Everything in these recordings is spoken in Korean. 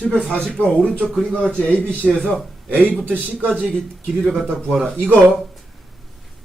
740번 오른쪽 그림과 같이 ABC에서 A부터 C까지 기- 길이를 갖다 구하라. 이거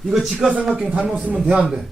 이거 직각삼각형 단모 쓰면 돼 안 돼?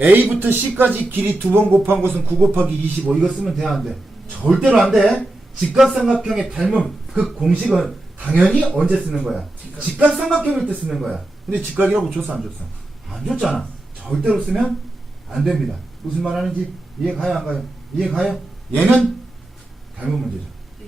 A부터 C까지 길이 두 번 곱한 것은 9 곱하기 25 이거 쓰면 돼 안 돼? 절대로 안 돼. 직각삼각형의 닮음 그 공식은 당연히 언제 쓰는 거야? 직각. 직각삼각형일 때 쓰는 거야. 근데 직각이라고 줬어 안 줬어? 안 줬잖아. 절대로 쓰면 안 됩니다. 무슨 말 하는지 이해 가요 안 가요? 이해 가요? 얘는 닮은 문제죠.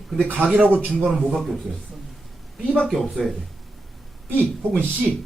근데 각이라고 준 거는 뭐밖에 없어요? B밖에 없어야 돼. B 혹은 C.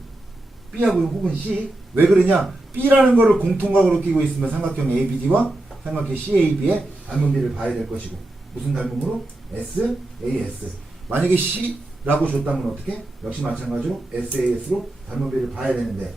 B하고 혹은 C. 왜 그러냐? B라는 거를 공통각으로 끼고 있으면 삼각형 ABD와 삼각형 CAB의 닮은비를 봐야 될 것이고 무슨 닮음으로? S, AS. 만약에 C라고 줬다면 어떻게? 역시 마찬가지로 SAS로 닮은비를 봐야 되는데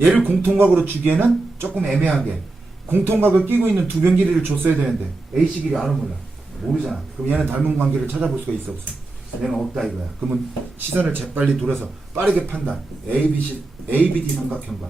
얘를 공통각으로 주기에는 조금 애매하게 공통각을 끼고 있는 두 변 길이를 줬어야 되는데 AC 길이 알아 몰라 모르잖아. 그럼 얘는 닮은 관계를 찾아볼 수가 있어 없어? 내가 없다 이거야. 그러면 시선을 재빨리 돌려서 빠르게 판단. ABC, ABD 삼각형과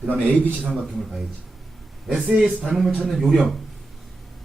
그 다음에 ABC 삼각형을 가야지. SAS 닮음을 찾는 요령.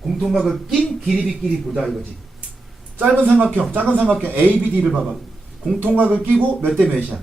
공통각을 낀 길이비끼리 보자 이거지. 짧은 삼각형 작은 삼각형 ABD를 봐봐. 공통각을 끼고 몇 대 몇이야?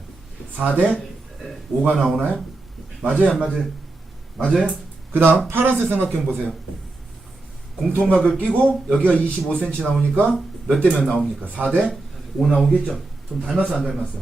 4대 5가 나오나요? 맞아요 안 맞아요? 맞아요? 그 다음 파란색 삼각형 보세요 공통각을 끼고 여기가 25cm 나오니까 몇 대 몇 나옵니까? 4대 5 나오겠죠? 좀 닮았어 안 닮았어?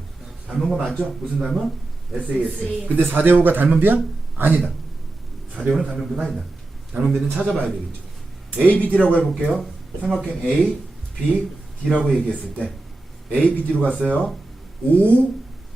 닮은 거 맞죠? 무슨 닮은? SAS. 근데 4대 5가 닮은 비야? 아니다 4대 5는 닮은 비가 아니다 닮은 비는 찾아봐야 되겠죠 A, B, D라고 해볼게요 삼각형 A, B, D라고 얘기했을 때 A, B, D로 갔어요 5,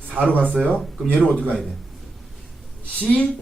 4로 갔어요 그럼 얘를 어디 가야 돼? C,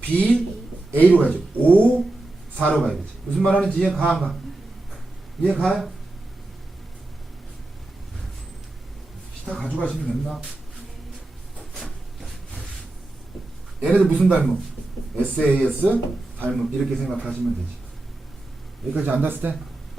B, A로 가야죠. 5, 4로 가야겠지. 무슨 말 하는지 이해 가, 안 가? 이해 가요? 시타 가져가시면 됩니다. 얘네들 무슨 닮음? SAS 닮음. 이렇게 생각하시면 되지. 여기까지 안 닿았을 때?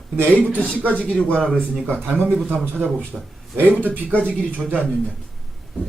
근데 A부터 C까지 길이 구하라 그랬으니까 닮음비부터 한번 찾아봅시다. A부터 B까지 길이 존재 안 존재?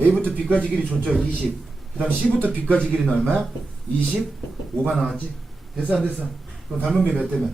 A부터 B까지 길이 존재 20. 그 다음 C부터 B까지 길이는 얼마야? 25가 나왔지? 됐어 안 됐어? 그럼 닮은비 몇 대면?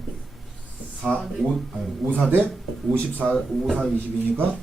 4, 5, 아니 5, 4대 54, 5, 4, 20이니까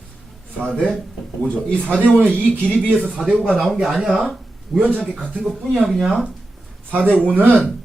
4대 5죠. 이 4대 5는 이 길이 비해서 4대 5가 나온 게 아니야. 우연찮게 같은 것 뿐이야 그냥. 4대 5는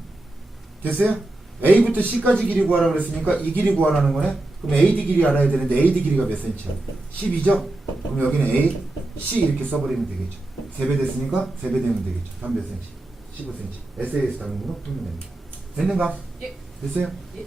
됐어요? A부터 C까지 길이 구하라 그랬으니까 이 길이 구하라는 거네. 그럼 AD 길이 알아야 되는데 AD 길이가 몇 센치야? 12죠? 그럼 여기는 A, C 이렇게 써버리면 되겠죠. 3배 됐으니까 3배 되면 되겠죠. 다음 몇 센치? 15cm. SAS 닮은 거로 풀면 됩니다. 됐는가? 예. 됐어요? 예.